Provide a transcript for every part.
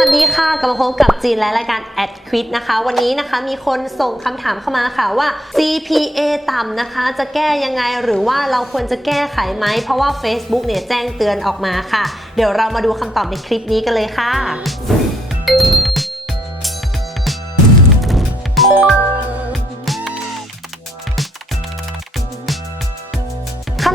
วัสดีค่ะกลับมาพบกับจีนและรายการแอดควิดนะคะ วันนี้นะคะมีคนส่งคำถามเข้ามาค่ะว่า CPA ต่ำนะคะ จะแก้ยังไงหรือว่าเราควรจะแก้ไขไหม เพราะว่า Facebook เนี่ยแจ้งเตือนออกมาค่ะ เดี๋ยวเรามาดูคำตอบในคลิปนี้กันเลยค่ะ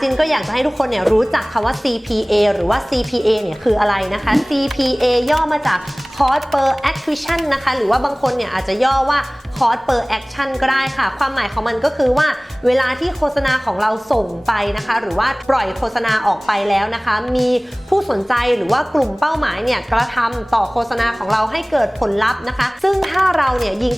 จินก็อยากจะให้ทุกคนเนี่ยรู้จักคำว่า CPA หรือว่า CPA เนี่ยคืออะไรนะคะ CPA ย่อมาจาก Cost per Acquisition นะคะ หรือว่าบางคนเนี่ยอาจจะย่อว่า Cost per Action ก็ได้ค่ะ ความหมายของมันก็คือว่าเวลาที่โฆษณาของเราส่งไปนะคะ หรือว่าปล่อยโฆษณาออกไปแล้วนะคะ มีผู้สนใจหรือว่ากลุ่มเป้าหมายเนี่ยกระทำต่อโฆษณาของเราให้เกิดผลลัพธ์นะคะ ซึ่งถ้าเราเนี่ยยิง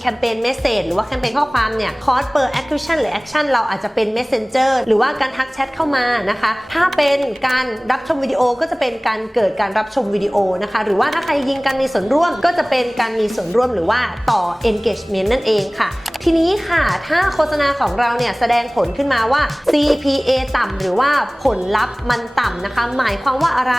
แคมเปญเมสเซจหรือว่าแคมเปญข้อความเนี่ย Cost per action หรือ Action เราอาจจะเป็น Messenger หรือว่าการทักแชทเข้ามานะคะ ถ้าเป็นการรับชมวิดีโอก็จะเป็นการเกิดการรับชมวิดีโอนะคะ หรือว่าถ้าใครยิงการมีส่วนร่วมก็จะเป็นการมีส่วนร่วมหรือว่าต่อ engagement นั่นเองค่ะ ทีนี้ค่ะ ถ้าโฆษณาของเราเนี่ยแสดงผลขึ้นมาว่า CPA ต่ำหรือว่าผลลัพธ์มันต่ำนะคะ หมายความว่าอะไร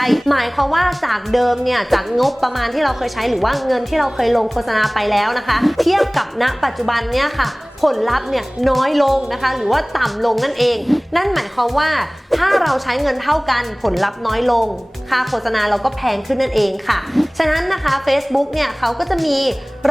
หมายความว่าจากเดิมเนี่ยจากงบประมาณที่เราเคยใช้หรือว่าเงินที่เราเคยลงโฆษณาไปแล้วนะคะ เทียบกับณปัจจุบันเนี่ยค่ะ ผลลัพธ์เนี่ยน้อยลงนะคะ หรือว่าต่ำลงนั่นเอง นั่นหมายความว่าถ้าเราใช้เงินเท่ากันผลลัพธ์น้อยลง ค่าโฆษณาเราก็แพงขึ้นนั่นเองค่ะ ฉะนั้นนะคะ Facebook เนี่ยเขาก็จะมี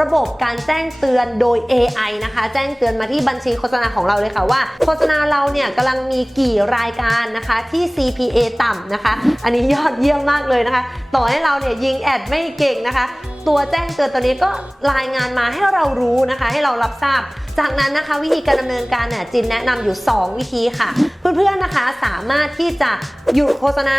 ระบบการแจ้งเตือนโดย AI นะคะ แจ้งเตือนมาที่บัญชีโฆษณาของเราเลยค่ะว่า โฆษณาเราเนี่ยกำลังมีกี่รายการนะคะที่ CPA ต่ำนะคะ อันนี้ยอดเยี่ยมมากเลยนะคะ ต่อให้เราเนี่ยยิงแอดไม่เก่งนะคะ ตัวแจ้งเตือนตัวนี้ก็รายงานมาให้เรารู้นะคะ ให้เรารับทราบ จากนั้นนะคะวิธีการดำเนินการเนี่ยจินแนะนำอยู่ 2 วิธีค่ะ เพื่อนๆนะคะสามารถที่จะหยุดโฆษณา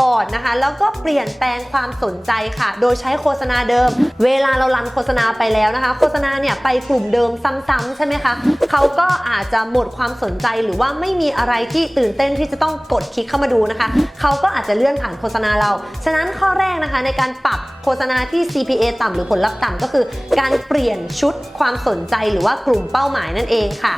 ก่อนนะคะ แล้วก็เปลี่ยนแปลงความสนใจค่ะ โดยใช้โฆษณาเดิม เวลาเรารันโฆษณาไปแล้วนะคะ โฆษณาเนี่ยไปกลุ่มเดิมซ้ำๆใช่ไหมคะเขาก็อาจจะหมดความสนใจหรือว่าไม่มีอะไรที่ตื่นเต้นที่จะต้องกดคลิกเข้ามาดูนะคะเขาก็อาจจะเลื่อนผ่านโฆษณาเรา ฉะนั้นข้อแรกนะคะในการปรับโฆษณาที่ CPA ต่ำหรือผลลัพธ์ต่ำก็คือ การเปลี่ยนชุดความสนใจหรือว่ากลุ่มเป้าหมายนั่นเองค่ะ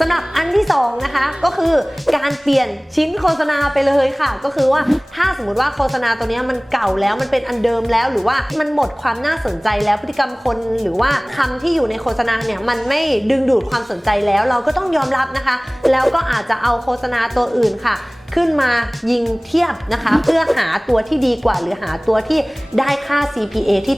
สำหรับอันที่สองนะคะก็คือการเปลี่ยนชิ้นโฆษณาไปเลยค่ะ ก็คือว่าถ้าสมมติว่าโฆษณาตัวนี้มันเก่าแล้วมันเป็นอันเดิมแล้ว หรือว่ามันหมดความน่าสนใจแล้วพฤติกรรมคน หรือว่าคำที่อยู่ในโฆษณาเนี่ยมันไม่ดึงดูดความสนใจแล้ว เราก็ต้องยอมรับนะคะ แล้วก็อาจจะเอาโฆษณาตัวอื่นค่ะ ขึ้นมายิงเทียบนะคะ เพื่อหาตัวที่ดีกว่า หรือหาตัวที่ได้ค่า CPA ที่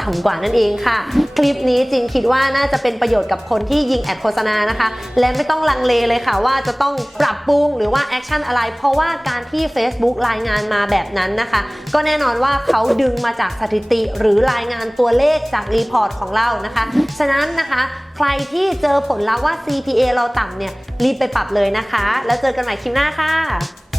ต่ำกว่านั่นเองค่ะ คลิปนี้จริงคิดว่าน่าจะเป็นประโยชน์กับคนที่ยิงแอดโฆษณานะคะ และไม่ต้องลังเลเลยค่ะว่าจะต้องปรับปรุงหรือว่าแอคชั่นอะไร เพราะว่าการที่ Facebook รายงานมาแบบนั้นนะคะ ก็แน่นอนว่าเขาดึงมาจากสถิติ หรือรายงานตัวเลขจากรีพอร์ตของเรานะคะ ฉะนั้นนะคะ ใครที่เจอผลลัพธ์ว่า CPA เราต่ำเนี่ยรีบไปปรับเลยนะคะ แล้วเจอกันใหม่คลิปหน้าค่ะ